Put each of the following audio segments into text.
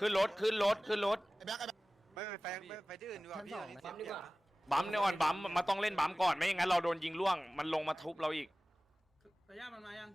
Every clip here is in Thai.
ขึ้นรถขึ้นรถขึ้นรถไอ้แบ็คไอ้แบ็คไม่ไปแฟงไปไปที่อื่นดีกว่าพี่อันนี้ปั๊มดีกว่าบัมเนี่ยก่อนบัมมาต้องเล่นบัมก่อนไม่อย่างนั้นเราโดนยิงล่วง มันลงมาทุบเราอีกระยะมันมายัง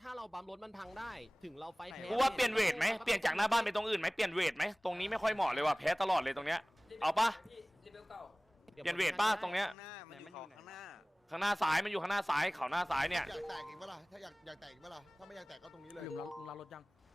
ถ้าเราบัมรถมันพังได้ ถึงเราไฟแพ้กูว่าเปลี่ยนเวทไหมเปลี่ยนจากหน้าบ้านไปตรงอื่นไหมเปลี่ยนเวทไหมตรงนี้ไม่ค่อยเหมาะเลยว่ะแพ้ตลอดเลยตรงเนี้ยเอาปะรีเบลเก่าเปลี่ยนเวทป้าตรงเนี้ยข้างหน้ามันอยู่ข้างหน้าข้างหน้าซ้ายมันอยู่ข้างหน้าซ้ายเขาหน้าซ้ายเนี่ยอยากแตกอีกเมื่อไหร่ถ้าอยากอยากแตกอีกเมื่อไหร่ถ้าไม่อยากแตกก็ตรงนี้เลยหลุมเราเรารถยังเอายังไงพี่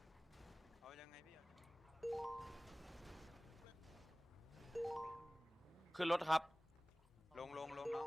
ขึ้นรถครับ ลงลงลงเนาะ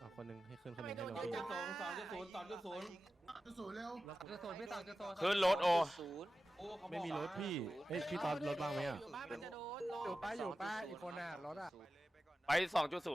อะคนหนึงให้ขึ้นคนหทำไมนึงโดให้นลงยิงสองจุดศูนย์สองจุดศูนย์จะสูเร็วจุดศูนย์พี่สองจุดศูนย์ขึ้นรถโอ โอ้เขาบอกไม่มีรถพี่เฮ้ยพี่ตอนรถว่างไหมอะ อยู่บ้านมันจะโดนอยู่ป้าอยู่ป้าอีกคนน่ะรถอะไปเลยไปก่อนนะไป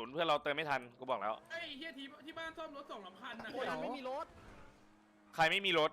2.0 เพื่อเราเติมไม่ทัน กูบอกแล้ว ไอ้เฮียที่ที่บ้านซ่อมรถสองลำพันนะโอ้ยไม่มีรถ ใครไม่มีรถ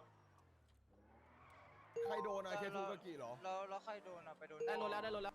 ใครโดนอะเคทูกากิเหรอเราเราใครโดนอะไปโดนได้รถแล้วได้รถแล้ว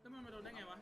แล้วมันมาโดนได้ไงวะ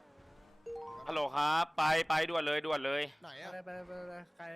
ฮัลโหลครับ ไปไปด่วนเลยด่วนเลย ไหนไปอะไปไปไปใคร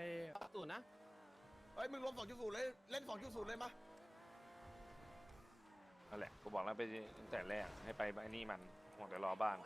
ตูนนะเฮ้ยมึงลง2.0เลยเล่น2.0เลยมะนั่นแหละ กูบอกแล้วไปตั้งแต่แรกให้ไปไอ้นี่มันห่วงแต่รอบ้าน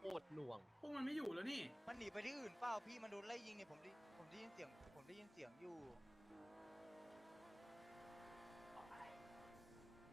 โคตรหน่วง พวกมันไม่อยู่แล้วนี่ มันหนีไปที่อื่นเปล่าพี่มันโดนไล่ยิงเนี่ยผมได้ผมได้ยินเสียง ผมได้ยินเสียงอยู่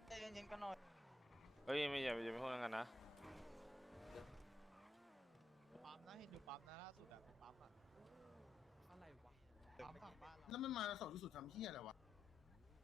ใจเย็นๆกันหน่อยเฮ้ยไม่อย่าอย่าไปพูดอย่างนั้นนะปั๊มนะเห็นอยู่ปั๊มนะล่าสุดอะปั๊มอะอะไรวะปั๊มฝั่งบ้านเราแล้วมันมา2.0ทำเหี้ยอะไรวะ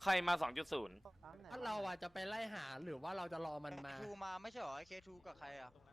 ใครมา 2.0ถ้าเราอะจะไปไล่หาหรือว่าเราจะรอมันมาทูมาไม่ใช่เหรอไอเคทูกับใครอะตรงนั้น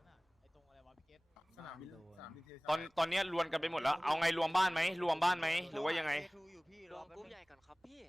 สนามบินสนามบินเทตอนตอนเนี้ยรวนกันไปหมดแล้ว เอาไงรวมบ้านไหมรวมบ้านไหมหรือว่ายังไงเคทูอยู่พี่รรวอมแป๊บกรุ๊ปนึงใหญ่ก่อนครับพี่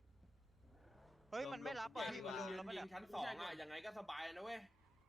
เฮ้ยมันไม่รับอะพี่มันลืมแล้วมันยิอะงชั้นสองอะยังไงก็สบายนะเว้ย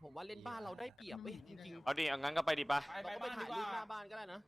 ผมว่าเล่นบ้านเราได้เปรียบเว้ยจริงเอาดิเอางั้นก็ไปดิปะๆเราก็ไปถ่ายรูปหน้าบ้านก็ได้นะ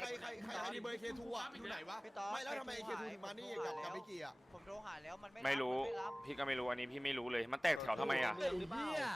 ใครใครใครอันนี้เบอร์เคทูอะอยู่ไหนวะ พี่ต๊อดไม่แล้วทำไมเคทูถึงมานี่กับกับไอ้กี่อะผมโทรหาแล้วมันไม่ไม่รู้ นไม่รับพี่ก็ไม่รู้อันนี้พี่ไม่รู้เลย มันแตกแถวทำไมอะเรื่องหรือเปล่าเฮีย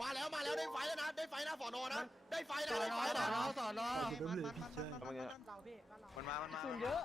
มาแล้วมาแล้วได้ไฟแล้วนะได้ไฟหน้าสอนอนะได้ไฟสนะอนได้อไฟสอนะนอสอนอมันมา มันมาสูงเยอะ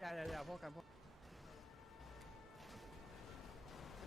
อย่าอย่าอย่าพวกกันพวก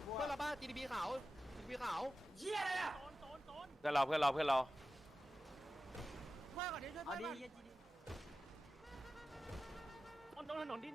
เพื่อนเราบ้าน GDP ขาว GDP ขาวเพื่อนเราเพื่อนเราเพื่อนเราเอาดี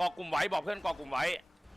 กอกกลุ่มไว้บอกเพื่อนกอกกลุ่มไว้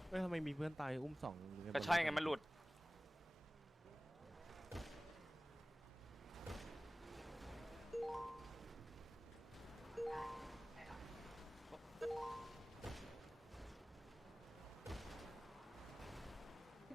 เฮ้ยทำไมมีเพื่อนตายอุ้มสองอยู่นก็ใช่ไงมันหลุด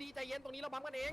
ดีใจเย็นตรงนี้เราบัมกันเอง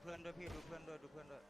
เพื่อน ด้วยพี่ดูเพื่อนด้วยดูเพื่อนด้วย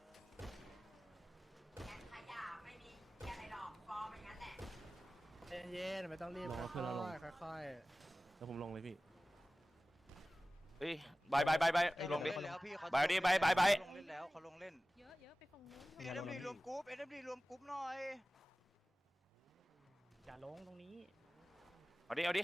ขยะไม่มีแค่ไหนหรอกฟอร์มอย่างนั้นแหละเย็นๆไม่ต้องรีบรอค่เพื่อนเราลงอยๆค่อยแล้วผมลงเลยพี่ เฮ้ยบายบายบายบายลงดิเล่นแล้วพี่เขาไปดิไปไปไปลงเล่นแล้วเขาลงเล่นเยอะเยอะไปฝั่งนู้นเอ็มดีรวมกรุ๊ปเอ็มดีรวมกรุ๊ปหน่อยอย่าลงตรงนี้เอาดิเอาดิ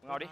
มึงเอาดิ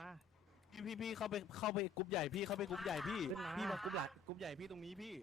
พี่พี่พี่เข้าไปเข้าไปกรุ๊ปใหญ่พี่เข้าไปกรุ๊ปใหญ่พี่พี่มากรุ๊ปหลักกรุ๊ปใหญ่พี่ตรงนี้พี่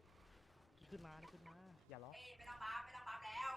ขึ้นมาขึ้นมา อย่าล็อกเอ้ยไม่ต้องบัฟไม่ต้องบัฟแล้ว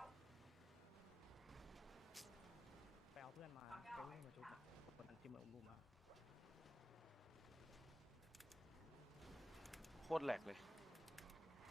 ไปเอาเพื่อนมาไปวิ่งมาชุบคนนั้นที่มาอุ้มมา โคตรแหลกเลย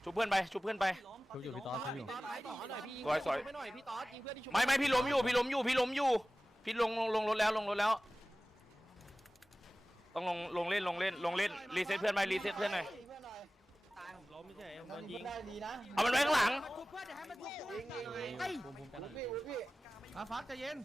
ชุบเพื่อนไปชุบเพื่อนไปชุบอยู่พี่ตอสชุบอยู่พี่ต๊อดไปต่อหน่อยพี่ยิงสวยสวยไปหน่อยพี่ต๊อดยิงเพื่อนที่ชุบไม่ไม่พี่ล้มอยู่พี่ล้มอยู่พี่ล้มอยู่พี่ลงลงลงรถแล้วลงรถแล้ว ต้องลงลงเล่นลงเล่นลงเล่นรีเซ็ตเพื่อนไปรีเซ็ตเพื่อนหน่อย ล้มไม่ใช่โดนยิงเอามันไว้ข้างหลังภูมิภูมิกันหน่อยอาฟักใจเย็น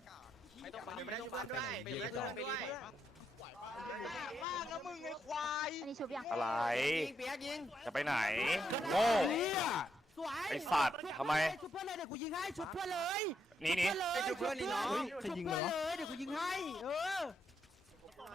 ไม่ต้องบัมไม่ต้องบัมด้วยไปเล่นด้วยไปเล่นด้วยมากนะมึงไอ้ควายอันนี้ชุบยังอะไร ยิงเปียกยิงจะไปไหน โง่ สวยไอสัตว์ทำไมชุบเพื่อนเลยเดี๋ยวกูยิงให้ชุบเพื่อนเลยนี่นี่เลยชุบเพื่อนนี่น้องเฮ้ยใครยิงเหรอเลยเดี๋ยวกูยิงให้ เออพี่ตอน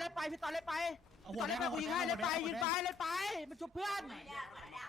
เล่นไปพี่ตอนเล่นไปพี่ ตอนเล่นไปกูยิงให้เล่นไปยิงไปเล่นไปมันชุบเพื่อนเนี่ยเหมือนเนี่ย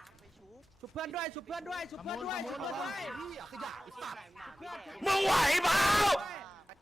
ชุบเพื่อนด้วยชุบเพื่อนด้วยชุบเพื่อนด้วยชุบเพื่อนด้วยพี่ขยะไอ้สัตว์เพื่อนมึงไหวเปล่า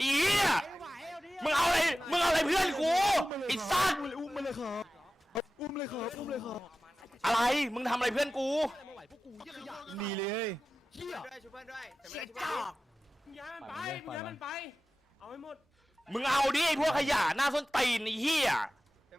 อีเหี้ยไม่ไหวเอาดิมึงเอาอะไรมึงเอาอะไรเพื่อนกูไอ้สัตว์อุ้มมาเลยครับอุ้มเลยครับอุ้มเลยครับอะไรมึงทำอะไรเพื่อนกูไม่ไหวพวกกูเหี้ยขยะหนีเลยเหี้ยชิดจอกมึงย้ายมันไปมึงย้ายมันไป เอาให้หมดมึงเอาดิไอ้พวกขยะหน้าส้นตีนไอ้เหี้ย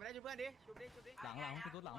หลังหลังคุณตุ๊ดหลัง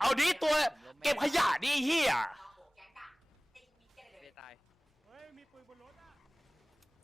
เอาดิตัวเก็บขยะดิไอ้เหี้ยแก๊งกะไอ้มีแก๊งเลยเฮ้ยมีปืนบนรถอะ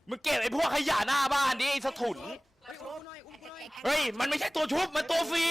มึงเก็บไอ้พวกขยะหน้าบ้านดิไอ้สถุน เฮ้ยอุ้มหน่อยอุ้มหน่อยเฮ้ยมันไม่ใช่ตัวชุบมันตัวฟรี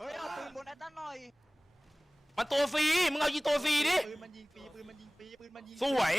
เฮ้ยเอาปืนบนแอตตันหน่อยมันตัวฟรีมึงเอายีตัวฟรีดิ ปืนมันยิงฟรีปืนมันยิงฟรีปืนมันยิงสวย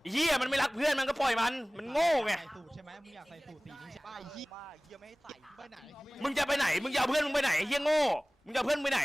ไอ้เหี้ยมันไม่รักเพื่อนมันก็ปล่อยมัน มันโง่ไง ใส่สูตรใช่ไหมมึงอยากใส่สูตรสีนี้ใช่ป่ะไอ้เหี้ ยมาเหี้ยไม่ให้ใส่ไปไหนมึงจะไปไหน มึงจะเอาเพื่อนมึงไปไหนไอ้เหี้ยโง่ มึงจะเอาเพื่อนมึงไปไหน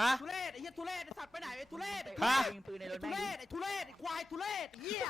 ฮะ ทุเรศไอ้เหี้ยทุเรศไอ้สัตว์ไปไหนไอ้ทุเรศฮะปืนในรไอ้ถทุเรศไอ้ทุเรศไอ้ควายทุเรศไอ้เหี้ย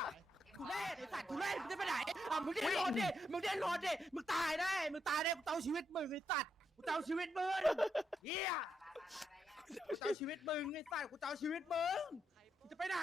ทุเรศไอ้สัตว์ทุเรศมึงจะไปไหนอะมึงเดินรถดิมึงเดินรถดิมึงตายได้มึงตายได้กูจะเอาชีวิตมึงไอ้สัตว์กูจะเอาชีวิตมึงเหี้ยกูจะเอาชีวิตมึงไอ้สัตว์กูจะเอาชีวิตมึงมึงจะไปไหน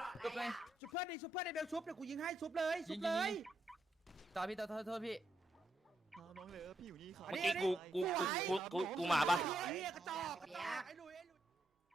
มาใครปล้นเฮ้ยชุบเลยชุบเพื่อนดิชุบเพื่อนดิเบลชุบเดี๋ยวกูยิงให้ชุบเลยชุบเลยต่อพี่ต่อโทษโทษพี่น้องเหลือพี่อยู่นี่ครับเมื่อกี้กูกูกูกูกูกูมาปะไอ้เหี้ยกระจอกกระจอกไอ้หนุ่ยไอ้หนุ่ย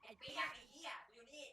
ไอ้เปียกไอ้เหี้ยกูอยู่นี่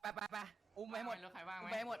ไปไปไปอุ้มไปหมดใครว่างไหมอุ้มไปหมด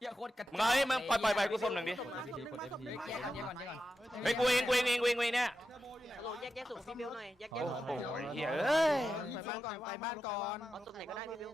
เหี้ยโคตรกระมึงเอาให้มึงปล่อยปล่อยไปกูส้มหนึ่งดิส่งมาส่งหนึ่งมาส่งหนึ่งมาเดี๋ยวก่อนเดี๋ยวก่อนเดี๋ยวก่อนเฮ้ยกูเองกูเองเองกูเองกูเองเนี่ยเทอร์โบอยู่ไหนโหลวะแยกแยกส่งพี่เบลหน่อยแยกแยโอ้กส่งโหเหี้ยเอ้ยไปบ้านก่อนไปบ้านก่อนเอาตรงไหนก็ได้พี่เบล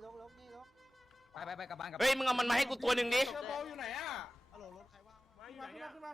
ไปไปไปกลับบ้านกลับเฮ้ยมึงเอามันมาให้กูตัวหนึ่งดิเทอร์โบอยู่ไหนอะฮัลโหลรถใครว่างมาอยู่ไหนเนี่ยขึ้นมา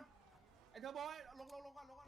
ไอ้เทอร์โบลงลงลงก่อนลงก่อน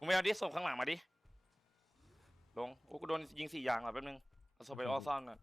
มึงไปเอาดิศพข้างหลังมาดิ ลงโอ้กูโดนยิงสี่อย่างอะแป๊บนึงเอาศพไปอ้อซ่อนน่อย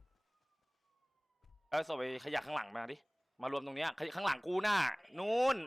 เอาศพไปขยะข้างหลังมาดิ มารวมตรงเนี้ยขยะข้างหลังกูน่ะนู่น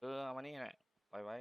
เออเอามานี่แหละปล่อยไว้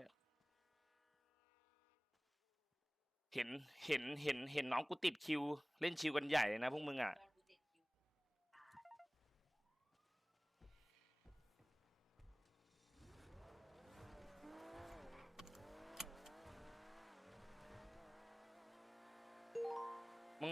เห็นเห็นเห็นเห็นน้องกูติดคิว เล่นชิวกันใหญ่เลยนะพวกมึงอะ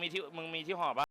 มึงมีที่มึงมีที่หอบปะ